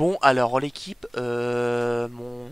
Bon, alors l'équipe, euh, mon,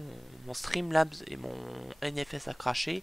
Streamlabs et mon NFS a craché.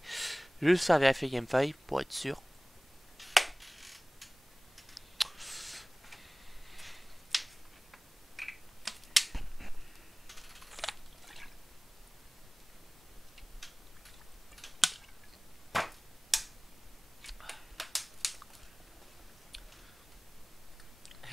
Je vais faire vérifier GameFi pour être sûr.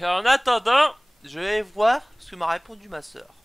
Et en attendant, je vais voir ce que m'a répondu ma soeur.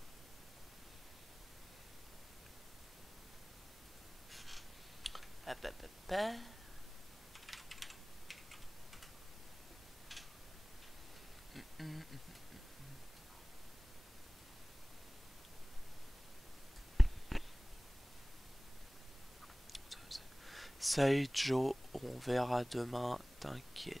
Salut Joe, on verra demain, t'inquiète.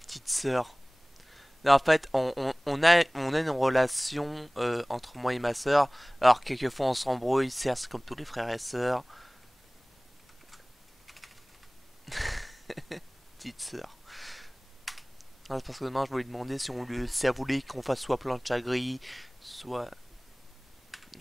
Petite sœur. En fait, on, a, on a une relation euh, entre moi et ma sœur. Alors, quelquefois, on s'embrouille, certes, c'est comme tous les frères et sœurs. Sœur. Parce que demain, je voulais demander si, on lui, si elle voulait qu'on fasse soit plancha gris, soit...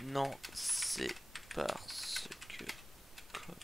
Non, c'est parce que... comme-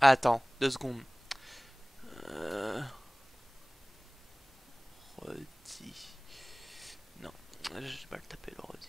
Attends, deux secondes. Euh... Non, je vais pas le taper le redis.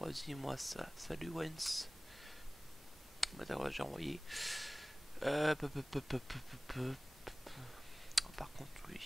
Redis-moi ça. Salut Wens. Bah j'ai envoyé. Euh... peu, peu, peu, peu, peu, peu, peu, peu, peu. Par contre, lui.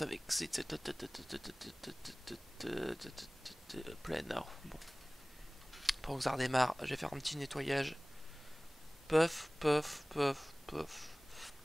Avec planner. Bon. Pour que ça redémarre, je vais faire un petit nettoyage. Puff, puff, puff, puff.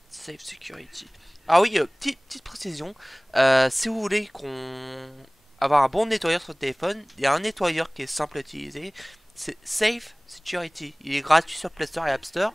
Save security. Ah oui, euh, petite, petite précision. Euh, si vous voulez qu'on avoir un bon nettoyeur sur le téléphone, il y a un nettoyeur qui est simple à utiliser. C'est Safe Security. Il est gratuit sur Play Store et App Store.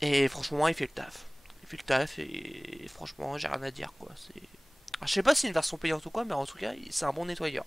Et franchement, il fait le taf. Il fait le taf et, et franchement, j'ai rien à dire quoi. C'est ah, je sais pas si une version payante ou quoi, mais en tout cas, c'est un bon nettoyeur.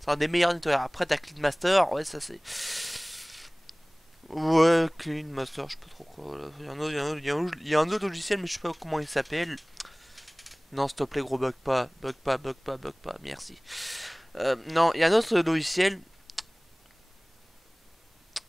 C'est un des meilleurs nettoyeurs. Après, t'as Clean Master, ouais, ça c'est. Ouais, Clean Master, je sais pas trop quoi. là. Il y a un autre, il y a un autre- il y a un autre- il y a un autre logiciel, mais je sais pas comment il s'appelle. Non, s'il te plaît, gros, bug pas, bug pas, bug pas, bug pas, merci. Euh, non, il y a un autre logiciel.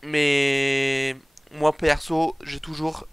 Mais. Moi, perso, j'ai toujours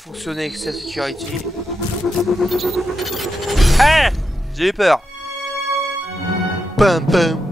fonctionner avec sa security. Hey J'ai eu peur. Pam pam.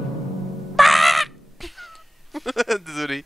Désolé.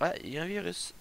Ouais, il y a un virus.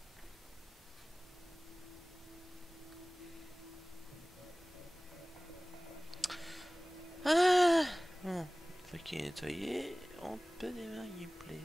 Ah Bon, qu'il est nettoyé. On peut démarrer gameplay.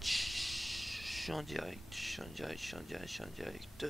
Je suis en direct, je suis en direct, je suis en direct, en direct.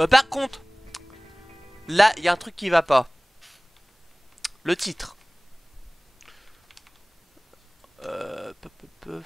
Euh, par contre, là, il y a un truc qui va pas. Le titre. Euh, peu, peu, peu.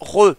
Re.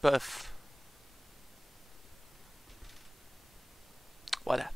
Puff. Voilà.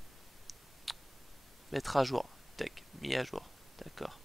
Mettre à jour. Tac, mis à jour. D'accord.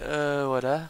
Euh, voilà.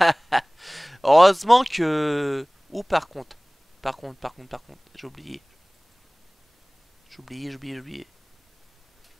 Heureusement que... Ou par contre. Par contre, par contre, par contre. J'ai oublié. J'ai oublié, j'ai oublié, j'ai oublié.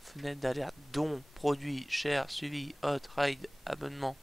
Fenêtre d'alerte, don, produit, cher, suivi, hot, ride, abonnement.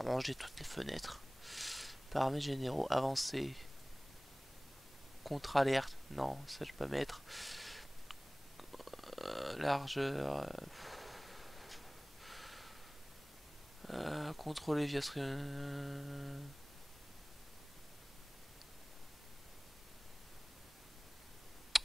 Apparemment, j'ai toutes les fenêtres. Paramètres généraux, avancés. Contre alerte, non, ça je peux mettre. Euh, largeur. Euh, contrôler via euh,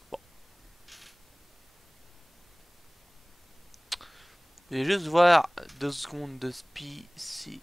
Bon. Je vais juste voir deux secondes de spi ici.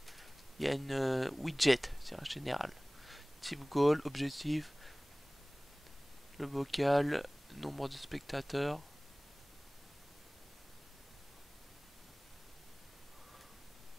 Y a une euh, widget, c'est un général. Type goal, objectif, le bocal, nombre de spectateurs.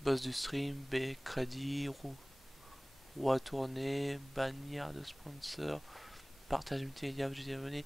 Boss du stream, B, crédit, roue, roue à tourner, bannière de sponsor, partage multimédia, j'ai abonné.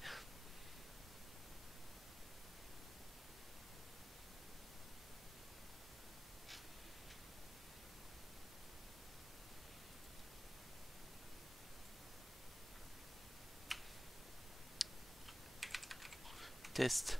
Test.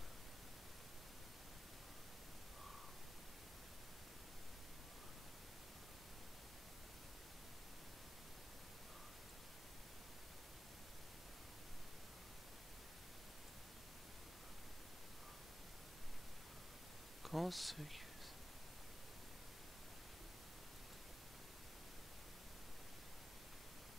Comment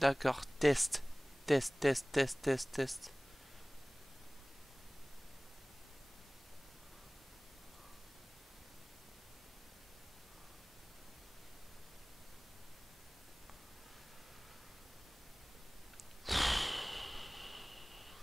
D'accord, test. Test, test, test, test, test.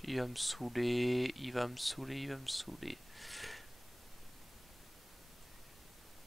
Il va me saouler, il va me saouler, il va me saouler.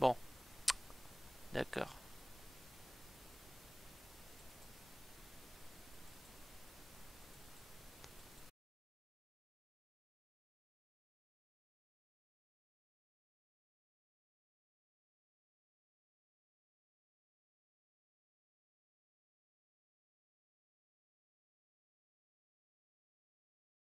Bon. D'accord.